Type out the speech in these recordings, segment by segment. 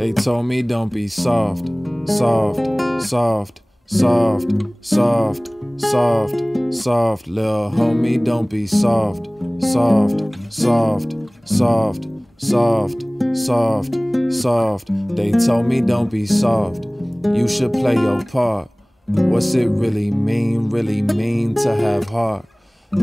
They told me don't be soft, soft, soft, soft, soft, soft, soft. Lil' homie, don't be soft, soft, soft, soft, soft, soft, soft. They told me don't be soft. You should play your part. What's it really mean? Really mean to have heart?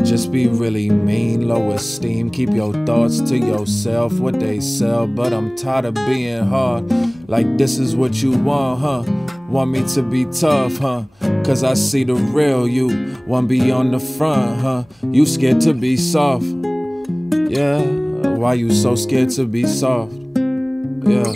Just be really mean, low esteem. Keep your thoughts to yourself, what they sell. But I'm tired of being hard. Like, this is what you want, huh? Want me to be tough, huh? Cause I see the real you. Want to be on the front, huh? You scared to be soft. Yeah, why you so scared to be soft? Yeah.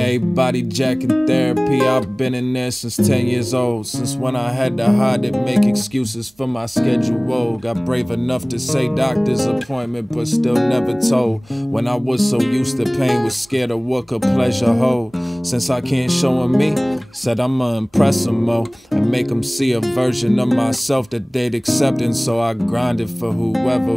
Everybody jacking therapy, I've been in there since 10 years old. Since when I had to hide it, make excuses for my schedule. Got brave enough to say doctor's appointment, but still never told. When I was so used to pain, was scared of what could pleasure hold. Since I can't show them me, said I'ma impress them more oh, and make them see a version of myself that they'd accept. And so I grinded for whoever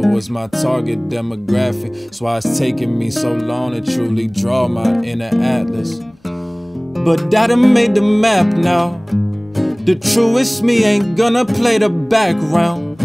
was my target demographic. That's why it's taking me so long to truly draw my inner atlas. But Dada made the map now. The truest me ain't gonna play the background.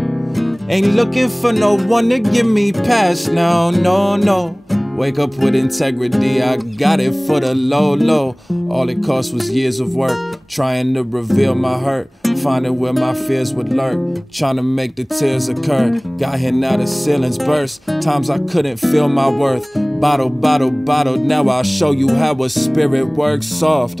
Ain't looking for no one to give me pass now, no, no. Wake up with integrity, I got it for the low, low. All it cost was years of work, trying to reveal my hurt, finding where my fears would lurk, trying to make the tears occur. Got here now the ceilings burst, times I couldn't feel my worth. Bottle, bottle, bottle, now I'll show you how a spirit works. Soft,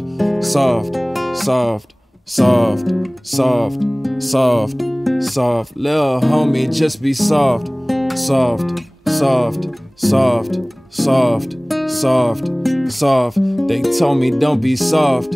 soft, soft, soft, soft, soft, soft. Little homie, just be soft, soft, soft, soft, soft, soft, soft. They told me don't be soft,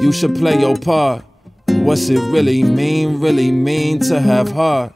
you should play your part. What's it really mean? Really mean to have heart.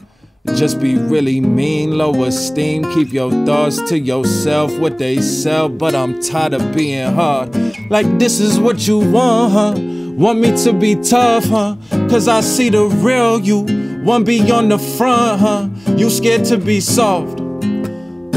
Just be really mean, low esteem. Keep your thoughts to yourself, what they sell. But I'm tired of being hard. Like, this is what you want, huh? Want me to be tough, huh? Cause I see the real you. Want be on the front, huh? You scared to be soft.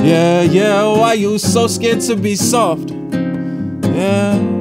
Yeah, yeah, why you so scared to be soft? Yeah.